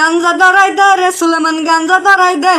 গাঞ্জা ধরাই দে রে সুলেমান, গাঞ্জা ধরাই দে।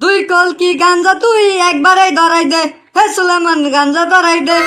দুই কল কি গাঞ্জা তুই একবারেই ধরাই দে। হে সুলেমান, গাঞ্জা ধরাই দে।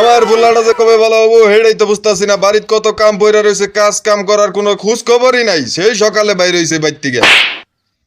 আমার বুল্লাটা যে কবে ভালো হব, হেডাই তো বুঝতেছি না। বাড়িত কত কাম পইরা রয়েছে কাজ কাম করার কোনো খোঁজ খবরই নাই। সেই সকালে বাইর হইছে বাইর থেকে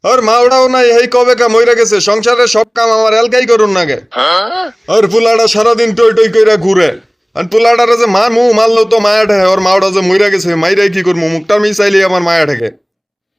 আর মাওড়াও নাই, এই কবে কাম হইরা গেছে? সংসারে সব কাম আমার এলকাই করুন নাগে আর পুলাটা সারাদিন টই টই কইরা ঘুরে। আর পুলাটারে যে মার মুখ মারলো তো মায়া ঠেকে ওর মাওড়া যে মইরা গেছে, মাইরাই কি করব? মুখটার মিসাইলি আমার মায়া ঠেকে।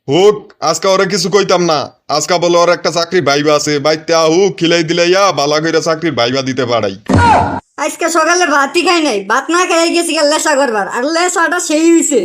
হোক আজকে ওরা কিছু কইতাম না। আজকে বলে ওর একটা চাকরি ভাইবা আছে। বাইতে হুক খিলাই দিলে ইয়া বালা কইরা চাকরির ভাইবা দিতে পারাই। আজকে সকালে ভাতই খাই নাই। ভাত না খাই গেছি লেসা করবার। আর লেসাটা সেই হইছে।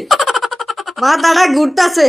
মাথাটা ঘুরতাছে।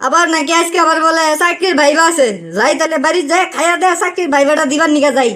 আবার নাকি আজকে আবার বলে চাকরির ভাইবা আছে। যাই তাহলে বাড়ি যায় খাইয়া দেয় চাকরির ভাইবাটা দিবার নিকা যাই।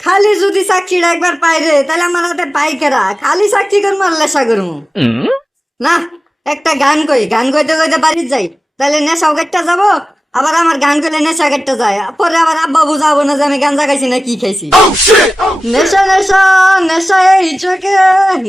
খালি যদি চাকরিটা একবার পাই রে তাহলে আমার হাতে পাই কেরা? খালি চাকরি করব আর লেসা করব। না একটা গান কই। গান কইতে কইতে বাড়ি যাই। তাহলে নেশা গেটটা যাব আবার আমার গান করলে নেশা গেটটা যায়। পরে আবার আব্বা বুঝাবো না যে আমি গাঞ্জা খাইছি না কি খাইছি। নেশা নেশা নেশা এই চোখে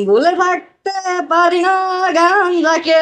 ভুলে থাকতে পারি না গাঞ্জাকে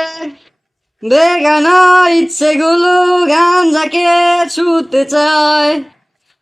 বেগানা ইচ্ছেগুলো গাঞ্জাকে ছুতে চায়।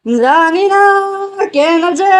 জানি না কেন যে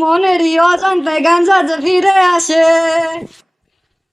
মনেরই অজান্তে গাঞ্জা যে ফিরে আসে।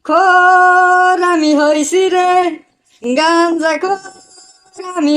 খোর আমি হইছি রে গাঞ্জা খোর আমি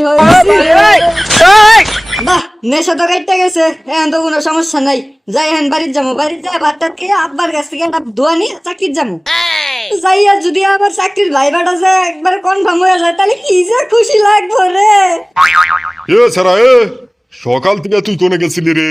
বাহ নেশা তো কাটতে গেছে। এখন তো কোনো সমস্যা নাই। যাই এখন বাড়ির যাব বাড়ির যাই ভাতটা খেয়ে আব্বার কাছ থেকে একটা দোয়া নিয়ে চাকরির যাব যাইয়া যদি আমার চাকরির ভাইবাটা একবার কনফার্ম হয়ে যায় তাহলে কি যে খুশি লাগবো রে? এ সারা এ সকাল থেকে তুই কোনে গেছিলি রে?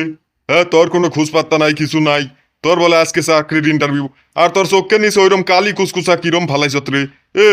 হ্যাঁ তোর কোনো খোঁজ পাত্তা নাই কিছু নাই। তোর বলে আজকে চাকরির ইন্টারভিউ আর তোর চোখকে নিচে ওইরকম কালি কুসকুসা কিরম ফালাইছত রে? এ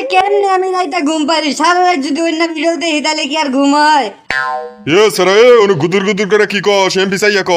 এই কেমনে আমি রাইতে ঘুম পারি? সারা রাত যদি অন্য ভিডিও দেখি তাহলে কি আর ঘুম হয়? এ সারা এ অনু গুদুর গুদুর করে কি ক সেম পিছাইয়া ক।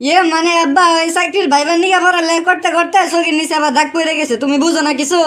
ইয়ে মানে আব্বা ওই চাকরির ভাইবার নিকে পড়ালে করতে করতে চোখের নিচে আবার দাগ পড়ে গেছে। তুমি বুঝো না কিছু?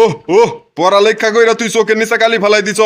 ও ও পড়ালেখা কইরা তুই চোখের নিচে কালি ফালাই দিছ।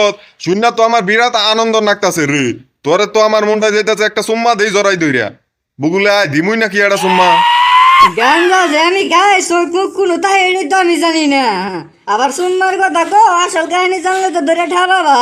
শূন্য তো আমার বিরাট আনন্দ নাকতাছে রে। তোরে তো আমার মনটা যেতেছে একটা সুম্মা দেই জরাই দইরা বুগুলে আয় দিমুই নাকি একটা সুম্মা গাঞ্জা যে আমি গাই চোখ মুখ কোনো তাই এটাই তো আমি জানি না। আবার সুন্নার কথা কো আসল কাহিনী জানলে তো ধরে ঠাবাবা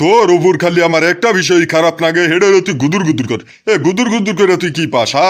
তোর উপর খালি আমার একটা বিষয় খারাপ লাগে হেডে তুই গুদুর গুদুর কর। এ গুদুর গুদুর করে তুই কি পাস হা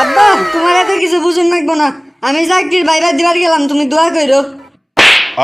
আব্বা তোমার এত কিছু বুঝুন লাগবো না। আমি চাকরির বাইরে দিবার গেলাম তুমি দোয়া কইরো।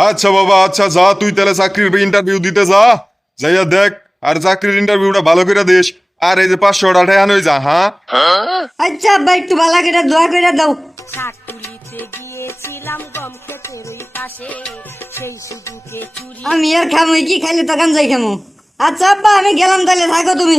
আচ্ছা বাবা আচ্ছা যা তুই তাহলে চাকরির ইন্টারভিউ দিতে যা। যাইয়া দেখ আর চাকরির ইন্টারভিউটা ভালো করে দিস। আর এই যে পাঁচশো টাকা হয়ে যা হ্যাঁ? আচ্ছা আব্বা একটু ভালো করে দোয়া করে দাও। আমি আর খামই কি খাইলে তো গাঞ্জাই খামো। আচ্ছা আব্বা আমি গেলাম তাহলে থাকো তুমি।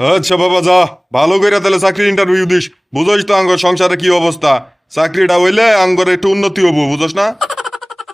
আচ্ছা বাবা যা। ভালো করে তাহলে চাকরির ইন্টারভিউ দিস। বুঝোস তো আঙ্গর সংসারে কি অবস্থা। চাকরিটা হইলে আঙ্গর একটু উন্নতি হব বুঝোস না?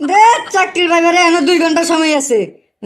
দে চাকরির ব্যাপারে এখনও দুই ঘণ্টা সময় আছে।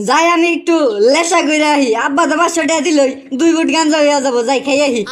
যাই আমি একটু লেসা করে আহি। আব্বা তো পাঁচশো টাকা দিলই দুই ফুট গাঞ্জা হইয়া যাব যাই খাই আহি।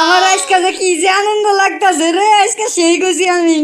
আমার আজকে যে কি যে আনন্দ লাগতাছে রে আজকে সেই খুশি আমি।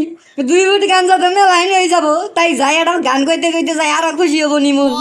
দুই ফুট গাঞ্জা তো মেলাইন হয়ে যাব তাই যাই একটা গান কইতে কইতে যাই আরও খুশি হব নিমুন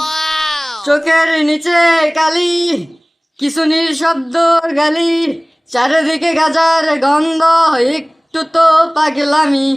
চোখের নিচে কালি কিছু শব্দ গালি চারিদিকে গাজার গন্ধ একটু তো পাগলামি।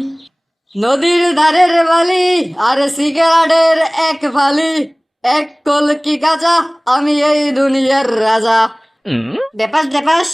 নদীর ধারের বালি আর সিগারেটের এক ফালি। এক কলকি গাজা? আমি এই দুনিয়ার রাজা। দেপাস দেপাস।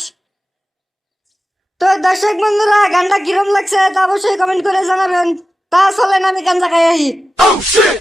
তো দর্শক বন্ধুরা গানটা কিরম লাগছে তা অবশ্যই কমেন্ট করে জানাবেন। তা চলেন আমি গাঞ্জা খাই আহি।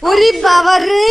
ওরে বাবা রে!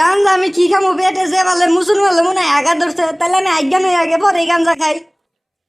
গাঞ্জা আমি কি খামো পেটে যে বলে মুসুন বলে মনে হয় আগা ধরছে তাহলে আমি আজ্ঞান হয়ে আগে পরে গাঞ্জা খাই।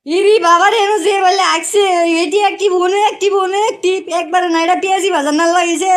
ইরি বাবা রে এনো যে বলে আসছে এটি একটি বনে একটি বনে একটি একবারে নাইটা পেঁয়াজি ভাজার না লাগিছে।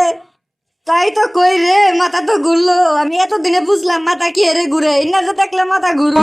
তাই তো কই রে মাথা তো ঘুরলো। আমি এতদিনে বুঝলাম মাথা কি হেরে ঘুরে ইনার যে দেখলে মাথা ঘুরলো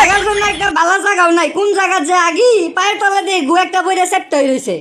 আগার জন্য একটা ভালো জায়গাও নাই কোন জায়গা যে আগি? পায়ের তলা দিয়ে গু একটা বইরে সেট হয়ে রয়েছে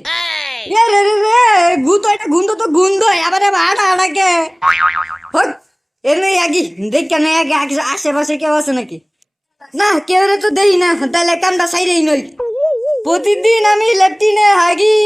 এ রে রে রে গু তো এটা গুন্দ তো গুন্দ আবার আটা আটাকে হোক এমনি আগি দেখ কেন আগে আশেপাশে কেউ আছে নাকি? না কেউ রে তো দেই না তাহলে কামটা সাইরেই নই। প্রতিদিন আমি লেফটিনে হাগি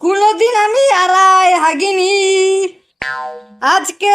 কোনোদিন আমি আড়াই হাগিনি। আজকে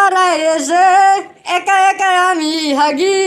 আড়াই এসে একা একা আমি হাগি।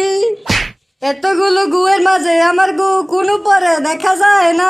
এতগুলো গুয়ের মাঝে আমার গু কোনো পরে দেখা যায় না।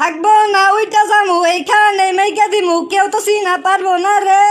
থাকব না ওইটা যামু এইখানে মেইকা দিমু কেউ তো চিনা পারব না রে।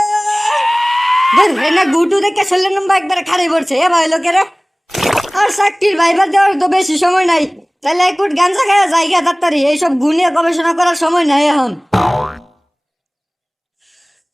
ধর না গুটু দেখে চললে নম্বর একবারে খারাই পড়ছে। এ ভাই লোকেরা আর চাকরির ভাইবার দেওয়ার তো বেশি সময় নাই। তাহলে এক ফুট গাঞ্জা খাওয়া জায়গা ডাক্তারি এইসব গুনিয়ে গবেষণা করার সময় নাই এখন।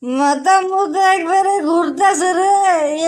মাথা মুখে একবারে ঘুরতেছে রে।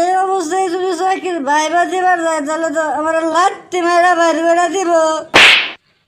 এই অবস্থায় যদি চাকরির ভাইবা দিবার যায়, তাহলে তো আমার লাত্তি মেরা বাইর করে দিব।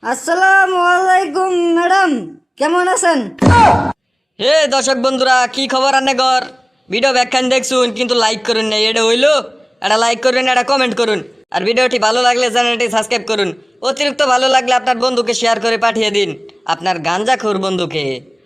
আসসালামু আলাইকুম, ম্যাডাম। কেমন আছেন? হে দর্শক বন্ধুরা, কি খবর আনে গর ভিডিও ব্যাখ্যান দেখছুন, কিন্তু লাইক করুন না, এটা হইল? একটা লাইক করুন একটা কমেন্ট করুন। আর ভিডিওটি ভালো লাগলে চ্যানেলটি সাবস্ক্রাইব করুন। অতিরিক্ত ভালো লাগলে আপনার বন্ধুকে শেয়ার করে পাঠিয়ে দিন। আপনার গাঞ্জা গাঞ্জাখোর বন্ধুকে।